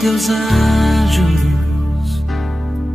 teus anjos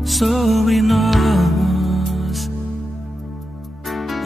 sobre nós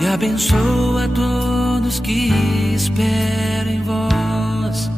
e abençoa todos que esperam em vós.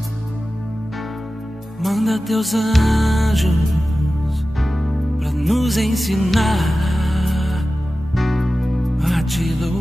Manda teus anjos para nos ensinar a te louvar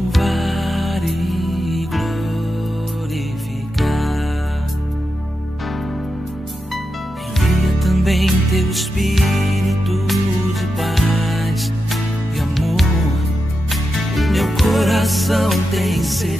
teu Espírito de paz e amor. O meu coração tem sede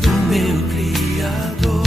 do meu Criador.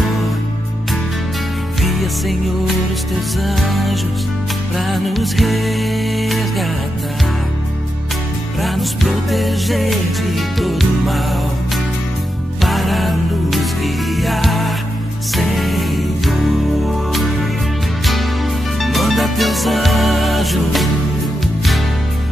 Envia, Senhor, os teus anjos para nos resgatar, para nos proteger de todo mal, teus anjos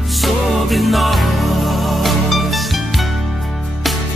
sobre nós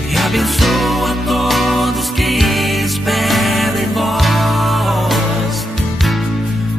e abençoa todos que esperam em vós.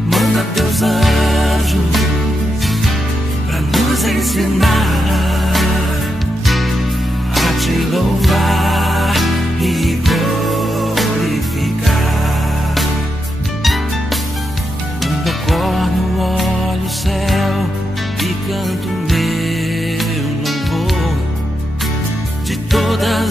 Manda teus anjos para nos ensinar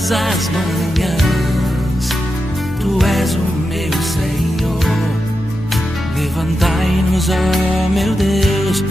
todas as manhãs. Tu és o meu Senhor. Levantai-nos, ó meu Deus,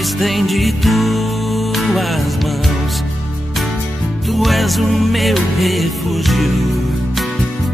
estende tuas mãos. Tu és o meu refúgio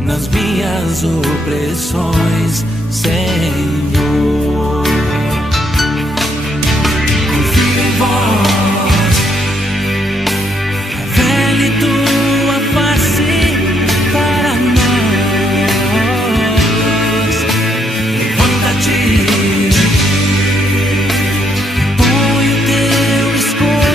nas minhas opressões, Senhor.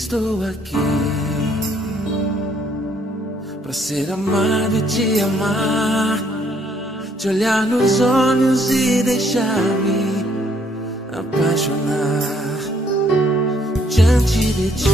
Estou aqui para ser amado e te amar, te olhar nos olhos e deixar-me apaixonar diante de ti,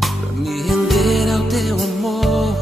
para me render ao teu amor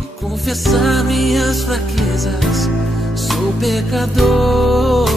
e confessar minhas fraquezas. Sou pecador.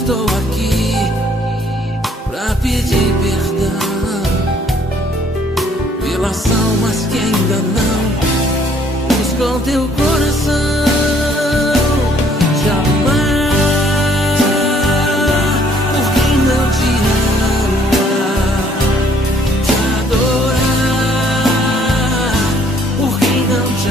Estou aqui pra pedir perdão pelas almas que ainda não buscam teu coração.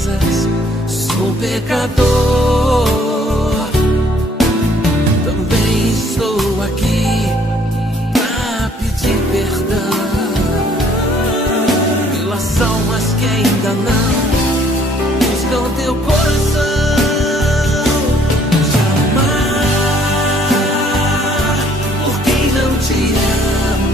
Fraquezas, sou pecador.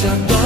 Quem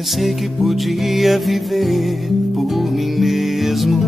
pensei que podia viver por mim mesmo.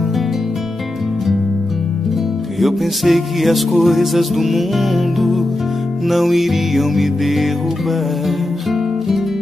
Eu pensei que as coisas do mundo não iriam me derrubar.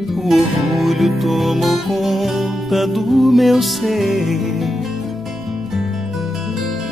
O orgulho tomou conta do meu ser.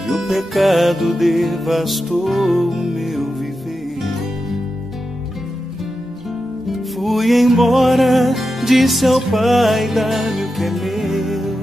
E o pecado devastou disse ao pai: dá-me o que é meu,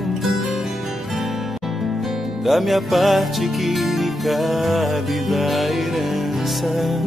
da minha parte que me cabe da herança.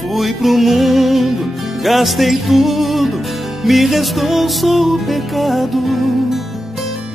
Fui pro mundo, gastei tudo, me restou só o pecado.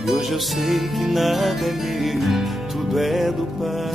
E hoje eu sei que nada é meu, tudo é do Pai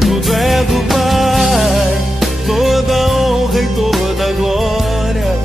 tudo é do Pai, toda honra e toda glória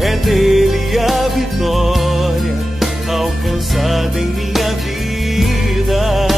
é dele a vitória alcançada em minha vida.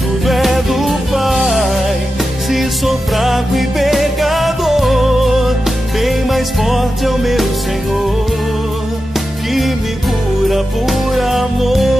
Tudo é do Pai, se sou fraco e pecador, bem mais forte é o meu Senhor que me cura por amor.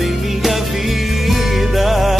Em minha vida.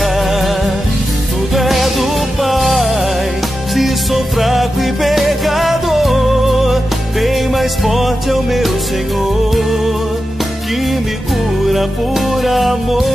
Tudo é do Pai, se sou fraco e pecador, bem mais forte é o meu Senhor que me cura por amor.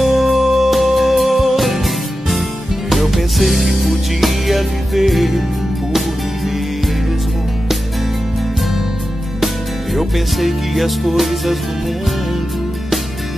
Eu pensei que podia viver. Eu pensei que as coisas do mundo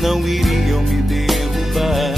não iriam me derrubar.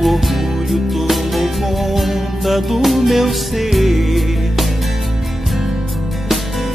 O orgulho tomou conta do meu ser.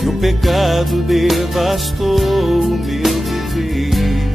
E o pecado devastou o meu viver.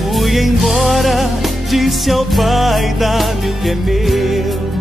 Fui embora, disse ao pai: dá-me o que é meu,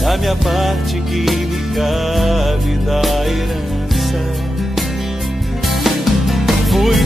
da minha parte que me cabe da herança.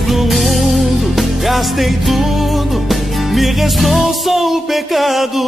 pro mundo, gastei tudo, me restou só o pecado.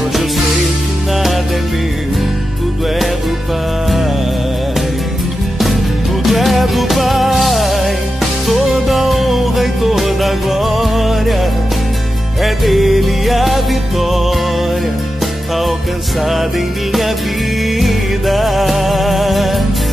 Hoje eu sei que nada é meu, tudo é do Pai. Tudo é do Pai, toda honra e toda glória é dele a vitória alcançada em minha vida.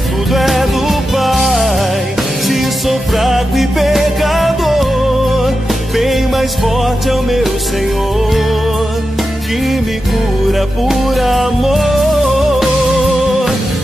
Tudo é do forte é o meu Senhor, que me cura por amor.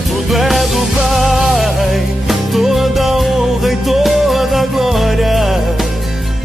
Tudo é do Pai, toda honra e toda glória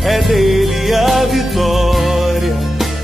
é dele a vitória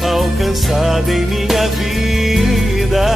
alcançada em minha vida.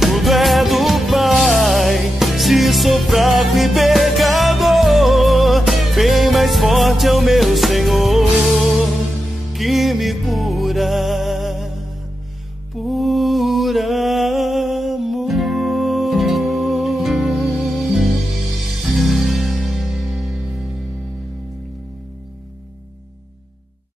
Tudo é do Pai, se sou fraco e pecador, bem mais forte é o meu Senhor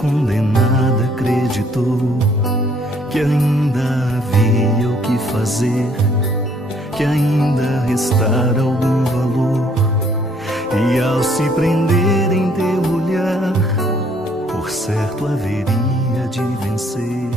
condenada acreditou que ainda havia o que fazer, que ainda restara algum valor. E ao se prender em teu olhar, por certo haveria de vencer.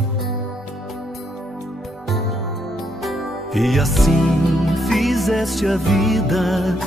E assim fizeste a vida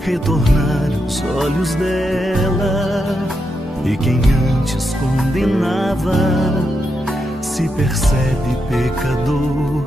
retornar aos olhos dela. E quem antes condenava se percebe pecador.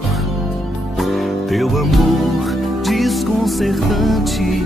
Teu amor desconcertante,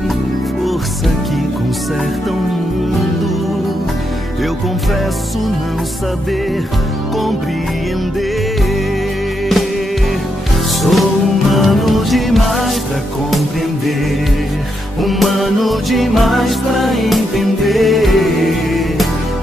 força que conserta o mundo. Eu confesso não saber compreender. Sou humano demais pra compreender, humano demais pra entender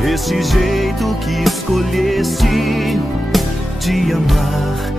esse jeito que escolheste de amar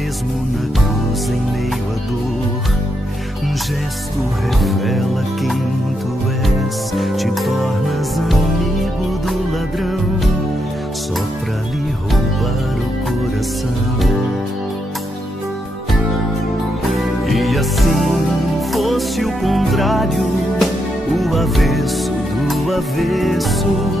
You.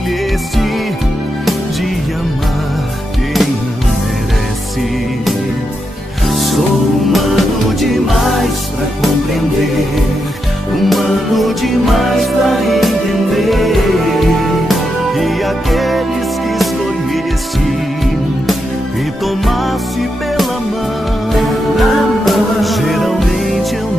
escolheste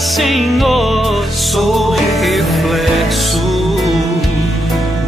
Senhor. Sou reflexo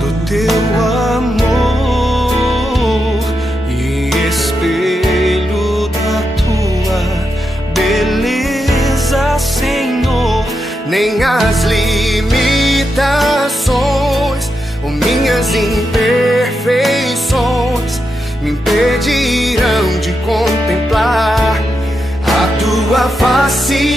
do teu amor e espelho da tua beleza, Senhor. Nem as limitações ou minhas intenções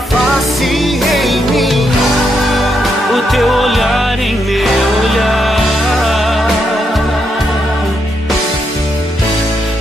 face em mim, o teu olhar em meu olhar.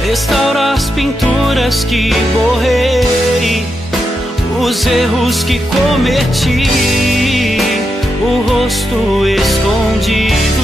Restaura as pinturas que borrei, os erros que cometi, o rosto escondido.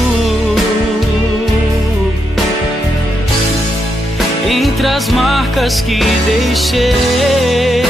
Entre as marcas que deixei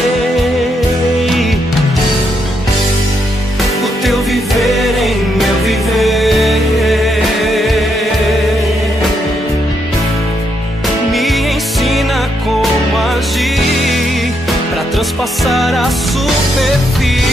Passar a superfície.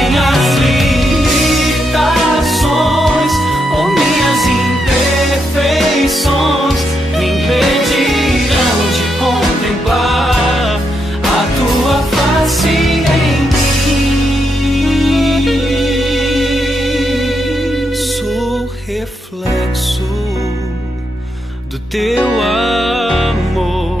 teu amor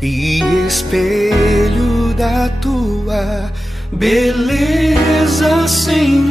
e espelho da tua beleza, Senhor.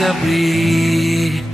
Se abrir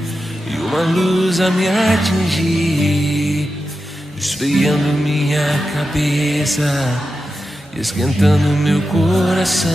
e uma luz a me atingir, esfriando minha cabeça, e esquentando meu coração.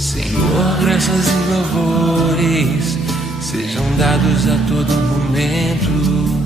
Senhor, graças e louvores sejam dados a todo momento.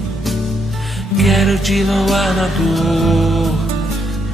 Quero te louvar na dor,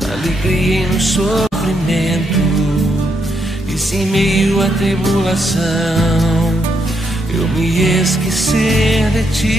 na alegria e no sofrimento. Se em meio à tribulação eu me esquecer de ti,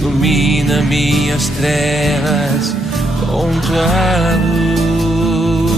ilumina minhas trevas com tua luz.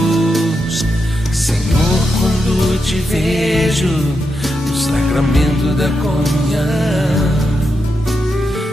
Senhor, quando te vejo no sacramento da comunhão,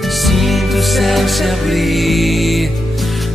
sinto o céu se abrir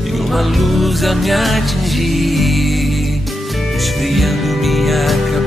e uma luz a me atingir,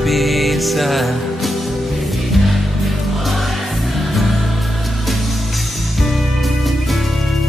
cabeça.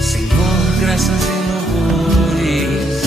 Senhor, graças e louvores.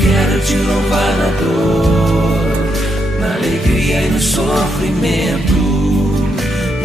Quero te louvar na dor, na alegria e no sofrimento.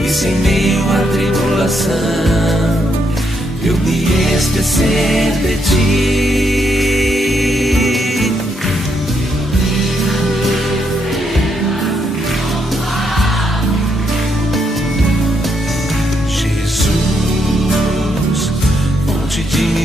E sem meio à tribulação, eu me esquecer de ti.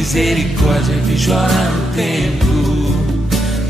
Misericórdia jorra no templo.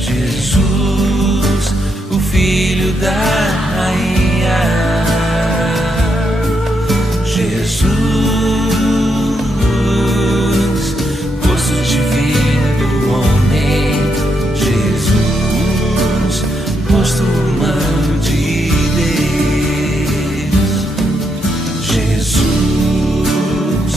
Jesus, o filho da rainha.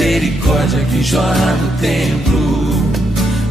Misericórdia que jorra no templo.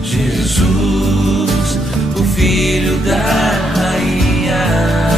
Jesus, o filho da rainha.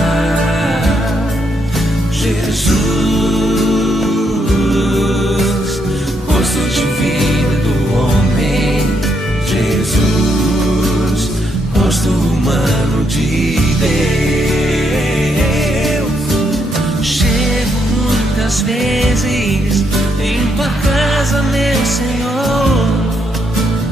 Senhor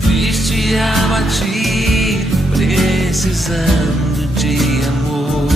triste e abatido, precisando de amor.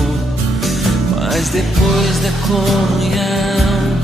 Mas depois da comunhão,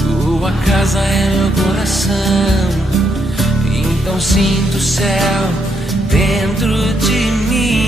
tua casa é meu coração. Então sinto o céu dentro de mim.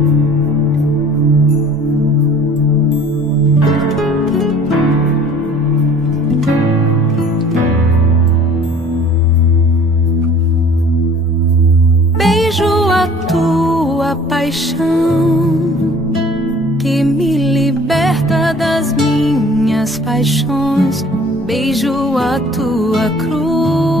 Minhas paixões, beijo a tua cruz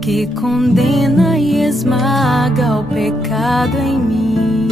que condena e esmaga o pecado em mim.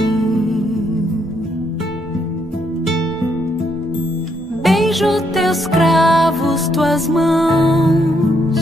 Beijo teus cravos, tuas mãos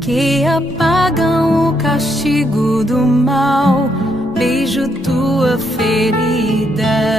que apagam o castigo do mal. Beijo tua ferida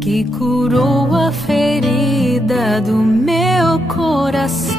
que curou a ferida do meu coração.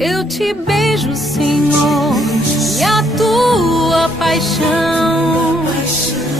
Eu te beijo, Senhor, e a tua paixão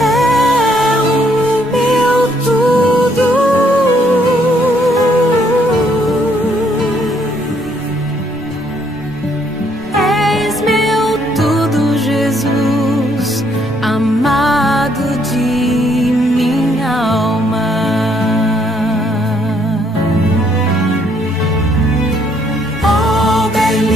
é o meu tudo.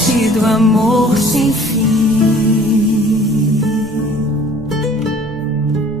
Fonte do amor sem fim,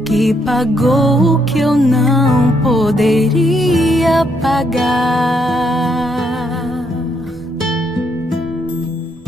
que pagou o que eu não poderia pagar.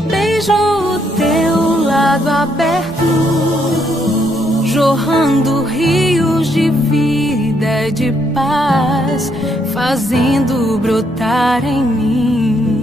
Beijo o teu lado aberto, jorrando rios de vida, de paz, fazendo brotar em mim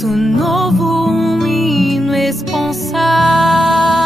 canto novo, um hino esponsal.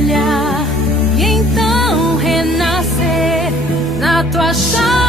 Mergulhar e então renascer na tua chaga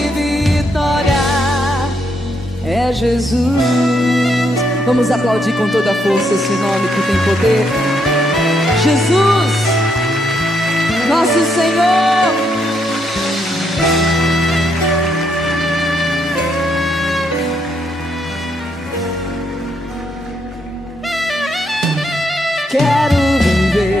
Quero viver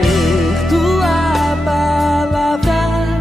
tua palavra,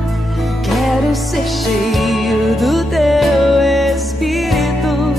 quero ser cheio do teu espírito,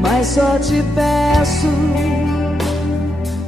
mas só te peço,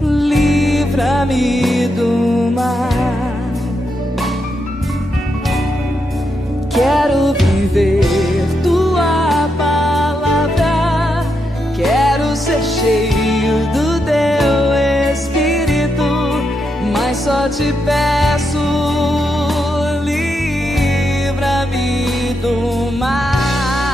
livra-me do mar. Quero viver too bad.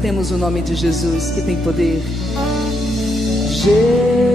Cantemos o nome de Jesus que tem poder. Jesus.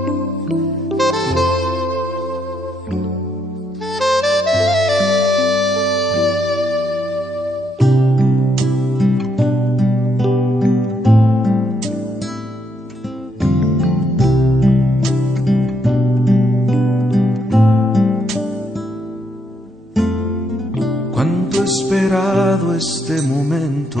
este momento.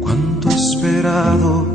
Cuánto he esperado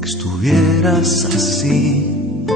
que estuvieras así.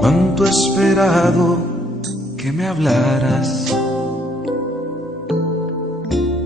Cuánto he esperado que me hablaras.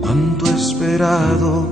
Cuánto he esperado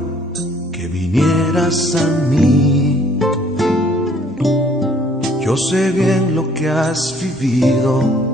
que vinieras a mí. Yo sé bien lo que has vivido.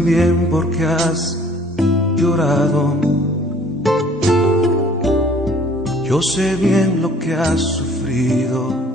también porque has llorado. Yo sé bien lo que has sufrido.